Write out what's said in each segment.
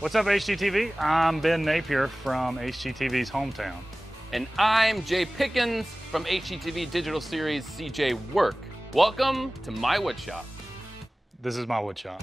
What's up, HGTV? I'm Ben Napier from HGTV's Home Town. And I'm Jay Pickens from HGTV digital series CJ Work. Welcome to my woodshop. This is my woodshop.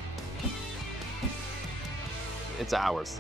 It's ours.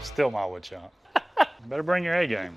Still my woodshop. Better bring your A game.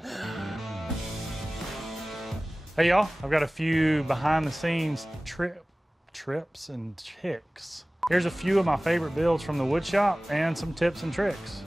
Hey y'all, I've got a few behind the scenes trip, trips and tricks. Here's a few of my favorite builds from the wood shop and some tips and tricks.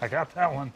I got that one.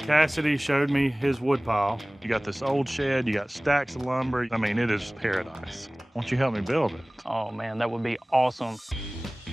Cassidy showed me his wood pile. You got this old shed, you got stacks of lumber. I mean, it is paradise. Won't you help me build it? Oh man, that would be awesome.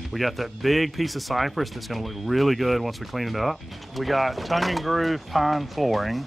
We got that big piece of cypress that's gonna look really good once we clean it up. We got tongue and groove pine flooring,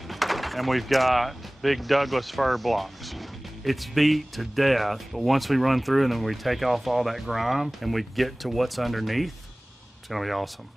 and we've got big Douglas fir blocks. It's beat to death, but once we run through and then we take off all that grime and we get to what's underneath, it's gonna be awesome.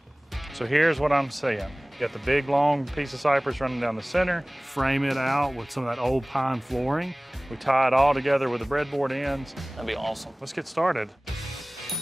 So here's what I'm saying. You got the big long piece of cypress running down the center, frame it out with some of that old pine flooring. We tie it all together with the breadboard ends. That'd be awesome. Let's get started.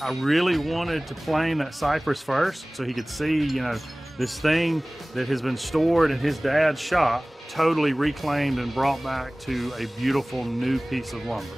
I really wanted to plane that cypress first so he could see, you know, this thing that has been stored in his dad's shop, totally reclaimed and brought back to a beautiful new piece of lumber.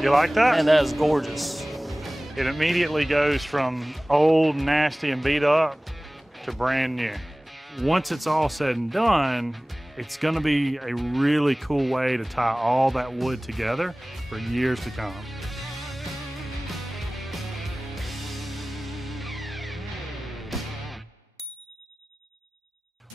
You like that? And that is gorgeous. It immediately goes from old, nasty, and beat up to brand new. Once it's all said and done, it's gonna be a really cool way to tie all that wood together for years to come.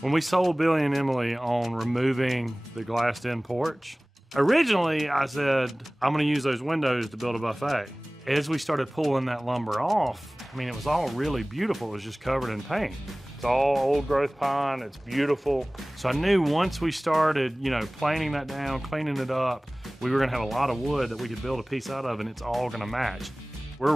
When we sold Billy and Emily on removing the glassed in porch, originally I said, I'm gonna use those windows to build a buffet. As we started pulling that lumber off, I mean, it was all really beautiful. It was just covered in paint. It's all old growth pine, it's beautiful. So I knew once we started, you know, planing that down, cleaning it up, we were gonna have a lot of wood that we could build a piece out of and it's all gonna match. We're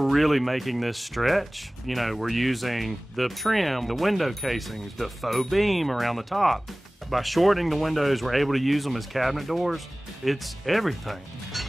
really making this stretch. You know, we're using the trim, the window casings, the faux beam around the top. By shortening the windows, we're able to use them as cabinet doors. It's everything.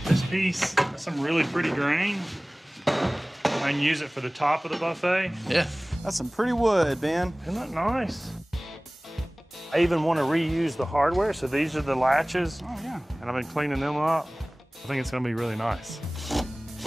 This piece has some really pretty grain. I can use it for the top of the buffet. Yeah. That's some pretty wood, Ben. Isn't that nice? I even want to reuse the hardware, so these are the latches, Oh, yeah. and I've been cleaning them up. I think it's gonna be really nice.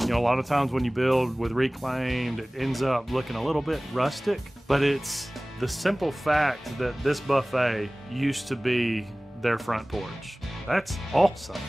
You know, a lot of times when you build with reclaimed, it ends up looking a little bit rustic, but it's the simple fact that this buffet used to be their front porch. That's awesome.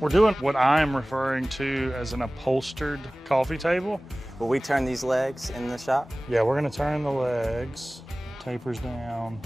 We're doing what I'm referring to as an upholstered coffee table. Will we turn these legs in the shop? Yeah, we're gonna turn the legs, tapers down,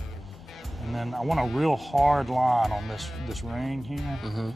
and I want a real hard line on this, this ring here. Mm-hmm.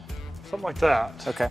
Something like that. Okay.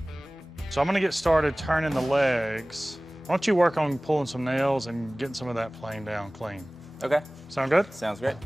So I'm gonna get started turning the legs. Why don't you work on pulling some nails and getting some of that plane down clean? Okay. Sound good? Sounds great.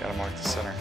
Gotta mark the center.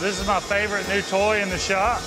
This is my favorite new toy in the shop.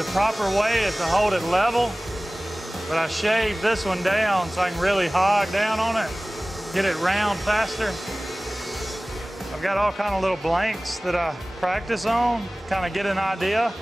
The proper way is to hold it level, but I shaved this one down so I can really hog down on it, get it round faster. I've got all kind of little blanks that I practice on, kind of get an idea.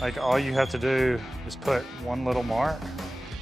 Like all you have to do is put one little mark,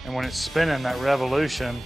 and when it's spinning that revolution,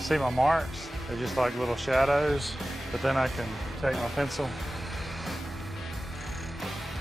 see my marks? They're just like little shadows, but then I can take my pencil.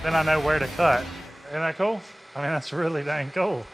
Then I know where to cut. Isn't that cool? I mean, that's really dang cool.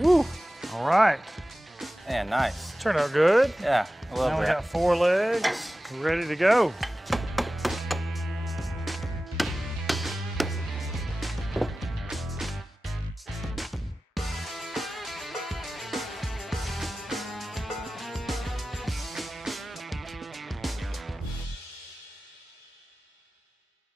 Woo! All right, Man, nice. turned out good. Yeah, I love Now we that. got four legs, ready to go.